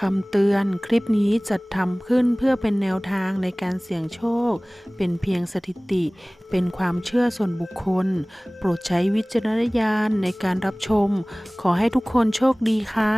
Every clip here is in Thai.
คำเตือนคลิปนี้จัดทำขึ้นเพื่อเป็นแนวทางในการเสี่ยงโชค เป็นเพียงสถิติ เป็นความเชื่อส่วนบุคคล โปรดใช้วิจารณญาณในการรับชม ขอให้ทุกคนโชคดีค่ะ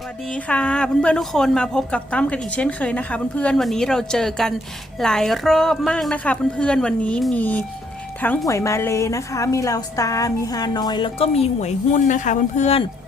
สวัสดีค่ะเพื่อนๆทุกคนมาพบกับตั้มกันอีกเช่นเคยนะคะเพื่อนๆวันนี้เราเจอกันหลายรอบมากนะคะเพื่อนๆวันนี้มีทั้งหวยมาเลนะคะ มีลาวสตาร์มีฮานอย แล้วก็มีหวยหุ้นนะคะเพื่อนๆ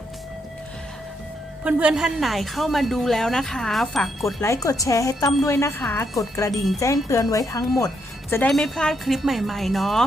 เพื่อนๆท่านไหนเข้ามาดูแล้วนะคะ ฝากกดไลค์กดแชร์ให้ต้อมด้วยนะคะ กดกระดิ่งแจ้งเตือนไว้ทั้งหมด จะได้ไม่พลาดคลิปใหม่ๆเนาะ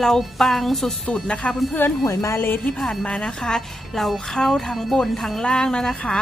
เราปังสุดๆนะคะ เพื่อนๆหวยมาเลที่ผ่านมานะคะ เราเข้าทั้งบนทั้งล่างแล้วนะคะ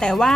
แต่ว่า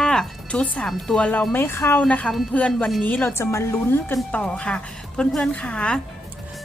ชุด 3 ตัวเราไม่เข้านะคะ เพื่อนๆวันนี้เราจะมาลุ้นกันต่อค่ะ เพื่อนๆคะ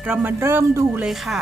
เรามาเริ่มดูเลยค่ะ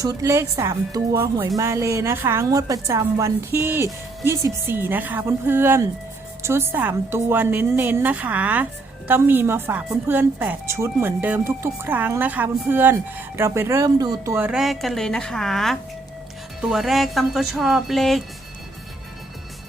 ชุดเลข 3 ตัวหวยมาเลยนะคะ งวดประจำวันที่ 24 นะคะเพื่อนๆ ชุด 3 ตัวเน้นๆนะคะต้องมีมาฝากเพื่อนๆ 8 ชุดเหมือนเดิมทุกๆ ครั้งนะคะเพื่อนๆ เราไปเริ่มดูตัวแรกกันเลยนะคะ ตัวแรกตั้มก็ชอบเลข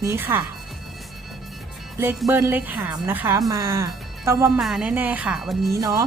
นี้ค่ะ เลขเบิ้ลเลขหามนะคะมาต้องว่ามาแน่ๆค่ะ วันนี้เนาะ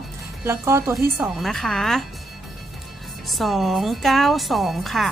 แล้วก็ตัวที่ 2 นะคะ 292 ค่ะ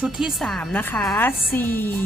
ชุดที่ 3 นะคะ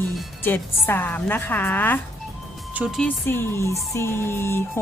473 นะคะ ชุดที่ 4 4 6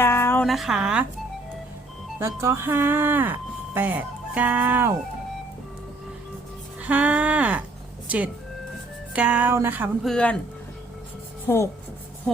9 นะคะ แล้วก็ 5 8 9 5 7 9 นะคะเพื่อนๆ 6 6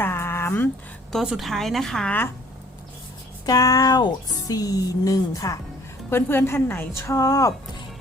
3 ตัวสุดท้ายนะคะ 941 ค่ะ เพื่อนๆท่านไหนชอบ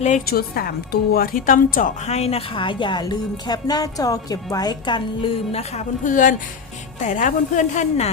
เลขชุด 3 ตัวที่ต้อมเจาะให้นะคะ อย่าลืมแคปหน้าจอเก็บไว้กันลืมนะคะเพื่อนๆ แต่ถ้าเพื่อนๆท่านไหน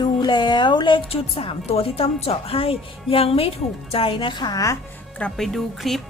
ดูแล้วเลขชุด 3 ตัวที่ต้อมเจาะให้ยังไม่ถูกใจนะคะ กลับไปดูคลิป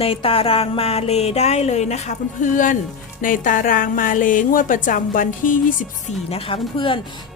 ในตารางมาเลได้เลยนะคะเพื่อนๆในตารางมาเลงวดประจำวันที่ 24 นะคะเพื่อนๆ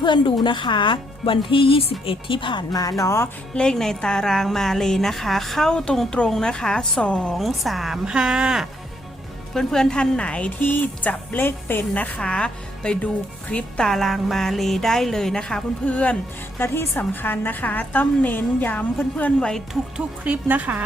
เพื่อนๆดูนะคะ วันที่ 21 ที่ผ่านมาเนาะเลขในตารางมาเลยนะคะ เข้าตรงๆนะคะ 2 3 5เพื่อนๆท่านไหนที่จับเลขเป็นนะคะ ไปดูคลิปตารางมาเลได้เลยนะคะเพื่อนๆและที่สำคัญนะคะต้องเน้นย้ำเพื่อนๆไว้ทุกๆคลิปนะคะ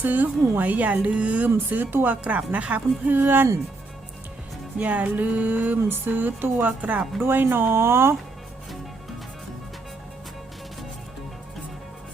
ซื้อหวยอย่าลืมซื้อตัวกลับนะคะเพื่อนๆอย่าลืมซื้อตัวกลับด้วยเนาะ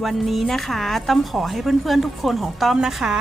วันนี้นะคะต้อมขอให้เพื่อนๆทุกคนของต้อมนะคะ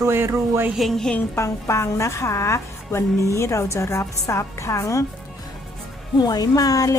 รวยรวยเฮงเฮงปังปังนะคะ วันนี้เราจะรับทรัพย์ทั้ง หวยมาเล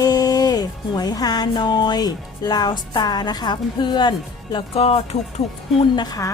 หวยฮานอย ลาวสตาร์นะคะเพื่อนๆ แล้วก็ทุกๆหุ้นนะคะ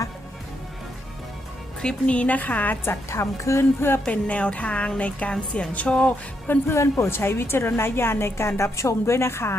คลิปนี้นะคะจัดทำขึ้นเพื่อเป็นแนวทางในการเสี่ยงโชค เพื่อนๆ โปรดใช้วิจารณญาณในการรับชมด้วยนะคะ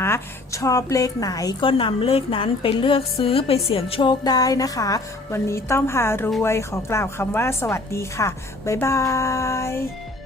ชอบเลขไหนก็นำเลขนั้นไปเลือกซื้อไปเสี่ยงโชคได้นะคะ วันนี้ต้องพารวยขอกล่าวคำว่าสวัสดีค่ะ บ๊ายบาย